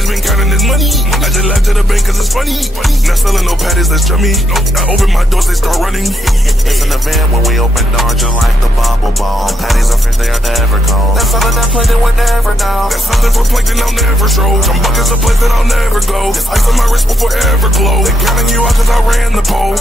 just been counting this money. I just left to the bank cause it's funny. Not selling no patties, that's chummy. I open my doors, they start running. It's an event when we open doors just like the bubble ball. Patties are fresh, they are never cold. That's something that plankton would never know. That's something for plankton I'll never show. Some buckets of place that I'll never go. This ice on my wrist will forever glow. They counting you out cause I ran the pole.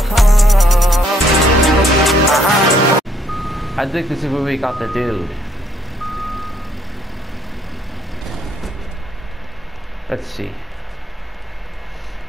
I'd like to see where we got the dude. Let's see.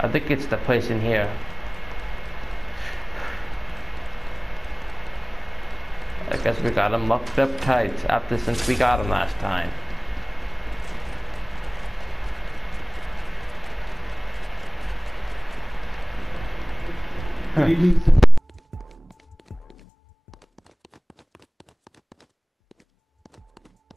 I think it's the place in here. I guess we got him locked up tight after since we got him last time.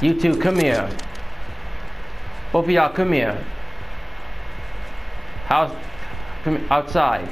You two, come here. Both of y'all, come here. How's... Come outside.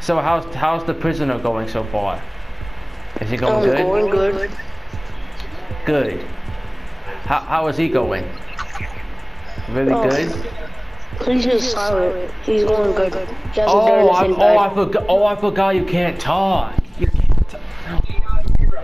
So how's how's the prisoner going so far? Is he going I'm good? going good. Good. How how is he going? Really Oh. good? He's just silent. He's going good. He Oh, I, oh, I forgot. Oh, I forgot. You can't talk. You can't. Talk.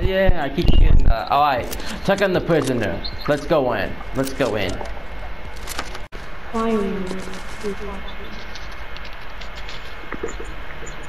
Yeah, I keep. Uh, all right, check on the prisoner. Let's go in. Let's go in.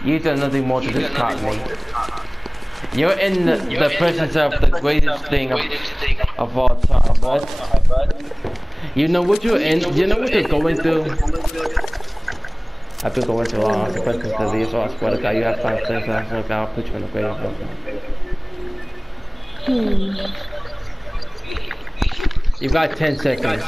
You done nothing more to caught me. You're in the, the presence of the greatest thing of, of all time, bud. You know what you're in. You know what you're going through. I've been going through all the presence of these. So I swear to God, you have five things. I swear to God, I'll put you in the greatest place. You've got 10 seconds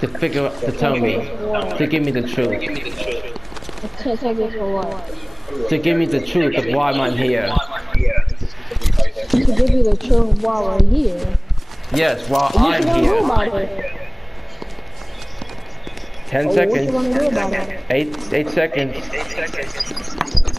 to figure out, to tell me, to give me the truth, Ten seconds for what? to give me the truth of why I'm here. To give you the truth while we're here. Yes, while You I'm here. about it. 10 What you seconds. wanna do about it? Eight, eight seconds.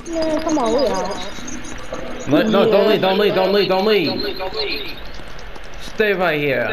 Man, come on, we out. No, no, don't leave, don't leave, don't leave, don't leave. Stay right here.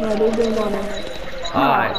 No, they've been on it. Alright.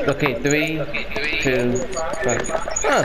Okay, three, two, one. Huh. Ah.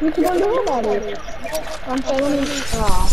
What you gonna do about it? I'm saying, let me. Oh.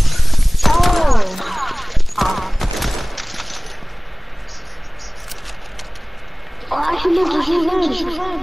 Oh. Oh, I can make should look at ah.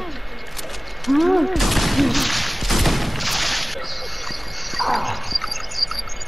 hmm.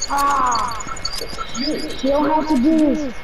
His You don't have to do this.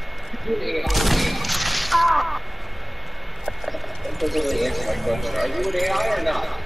Are You an AI or not?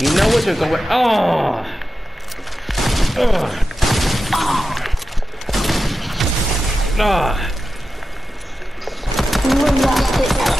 You know what you're going. Oh. Ugh. Ah. You lost it.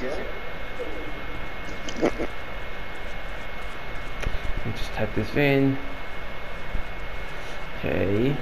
Let just type this in. Okay.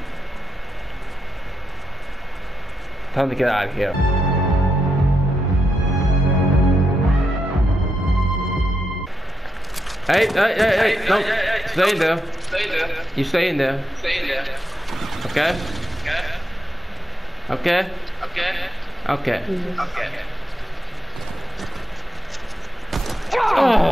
Time to get out of here. Hey, hey, hey, hey, no, stay in there. Stay in there. You stay in there. Stay in there. Okay? Okay? Okay. Oh.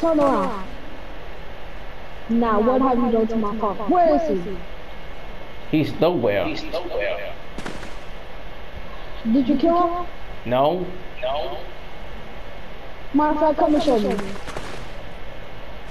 Turn around. Now, what have you done to my car? Where is he? He's nowhere. He's nowhere. Did you kill him? No? Matter of fact, come and show me.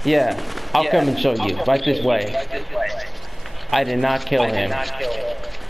Yeah, I'll come and show you. Right this way. I did not kill him.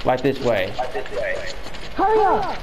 Right this way. Hurry up!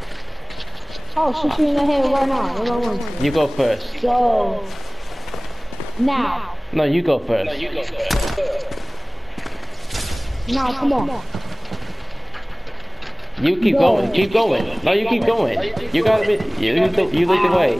Oh, shoot you in the head right now. What do I want? You go first. Go. Now. No, you go first. Now, come on. You keep Go. going. Keep going. No, you keep going. You gotta be. You, you, lead the- you lead the way.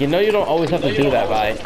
You. You know you don't always have to do that, right?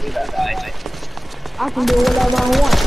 I can do whatever I want.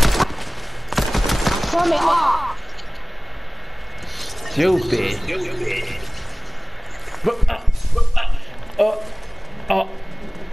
Tell me, ah! Stupid. Oh, oh,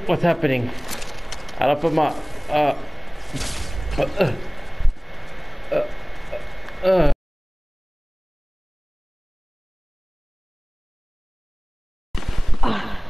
what's happening? I don't put my, uh, uh, uh, uh.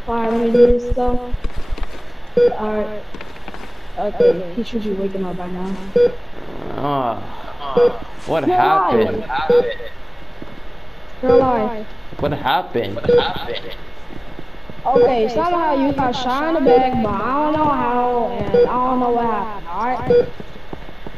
Alright, let me do this stuff. Alright. Okay, he should be waking up by now. Ah, what You're happened? You're alive. What happened? Okay, somehow you got shot in the back, but I don't know how, and I don't know what happened, alright?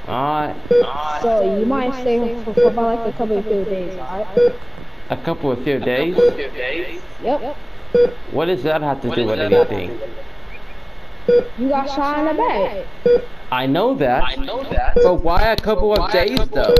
Alright, So you might stay for, for about like a couple of few days, alright? a couple of few days. Yep. What does that have to do with anything? You got shot in the back. I know that. I know that. But why a couple of days though?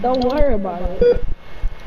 Don't worry about it.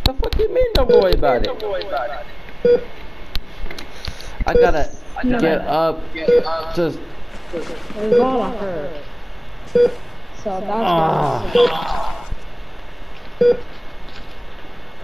The fuck you mean don't worry about it? I gotta get up. Just It's gonna hurt. So that's ah.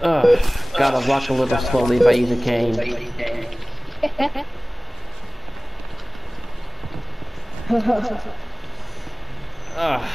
Ugh, gotta walk a little slowly if I use a cane. Ugh,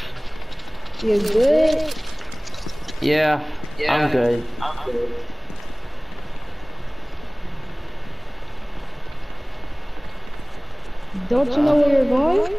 You good? yeah, I'm good. Don't you know where you're going?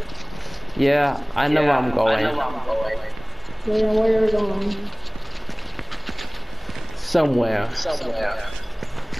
Yeah, I know where I'm going. You know where you're going. Somewhere.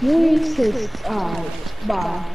You need to, uh, bye.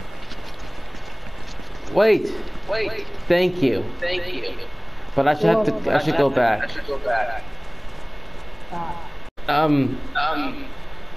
Wait. Wait. Thank you. Thank you. But I should have to. I should go back. Bye. Um.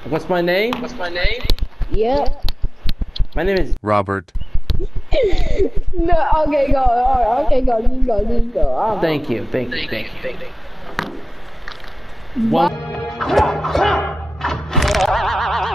What's my name? What's My name Yeah. My name is. Robert. No, okay, go. Alright, okay, go. Just go. Just go. thank you Thank you. Thank you. Thank you. One.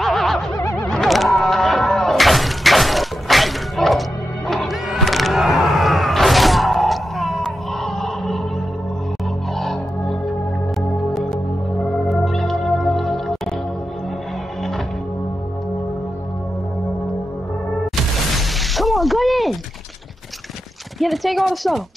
You gotta take all the stuff.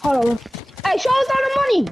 Hold on. Hey, show us all the money.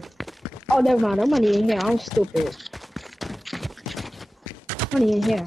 Oh, never mind. The money in here. I'm stupid. Money in here.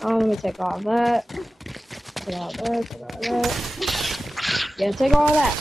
Oh, let me take all that. Take all that. Take all that. Yeah, take all that.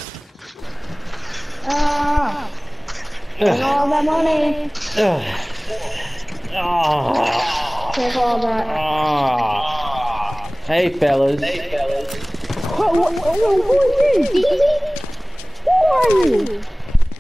Ah, take all that money. Ugh. Ah. Take all that. Ah. Hey, fellas. Who, who, who, who is this? Who are you?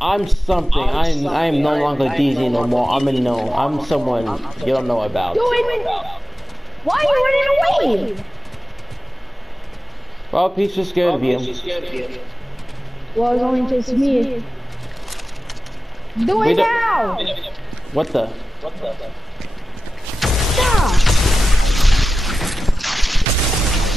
I'm something. I'm. I'm no longer DZ no more. I'm a no. I'm someone you don't know about. You ain't Why are you running away? Well, he's just scared of you. Well, it's only just me. Do We it don't- now! What the? Stop!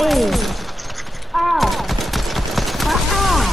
Ah! Ah! Ah!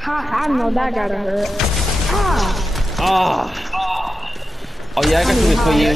Ha! I know that gotta hurt. Ah! Ah. Oh yeah, I got something for you.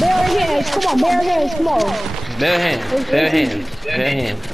Bare hands! Come on, bare hands! Come on! Bare hands. Bare hands. Bare hands.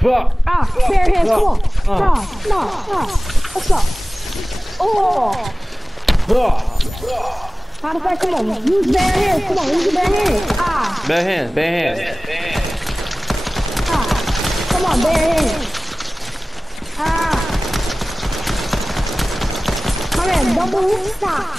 Fuck. Ah! Bare hands! Come on! Ah. Ah! No! Ah! What's up? Oh! Ah. Matter of fact, come on. Use bare hands. Come on, use your bare hands. Ah, Bare hands. Bare hands. ah. Come on, bare hands. Ah. Come here, double stop.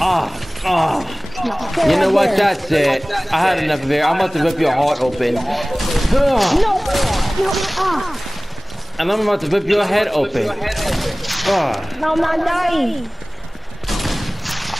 Ah. Ah. Stay You know what? That's it. I had enough of it. I'm about to rip your heart open. Ah. No, no, ah. And I'm about to rip your head open. Ah, No, I'm not dying.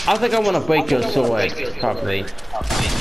I think I want to break your sword properly.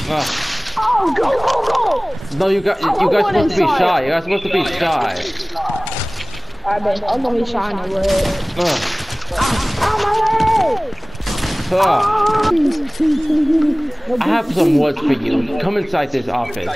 Ah. Oh, go, go, go. No, you got you guys supposed to be shy. You guys supposed to be shy. I bet I'm gonna be red. Ah. Oh, my leg. Ah. I have some words for you. Come inside this office.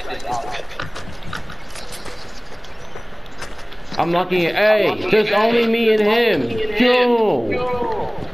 I'm locking it. Hey, there's only me and him. Yo.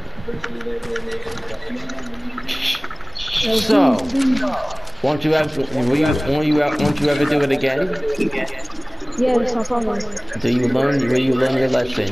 So, won't you ever, will you, won't you, won't you ever do it again? Yes, I'm coming. Do you learn, will you learn your lesson?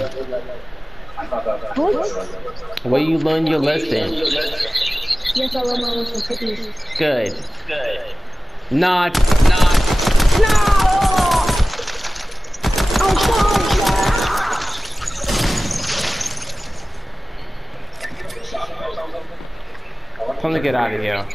What? Will you learn your lesson? Yes, I love my lesson. Please. Good. Not. No! I'm sorry. Time to get out of here.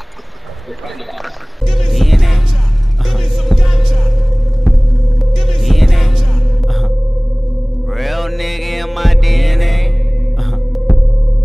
Real nigga in my DNA.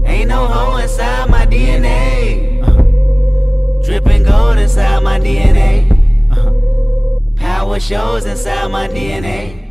Ain't no hoe inside my DNA. Dripping gold inside my DNA. Power shows inside my. DNA.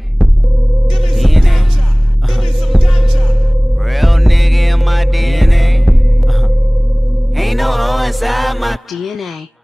DNA.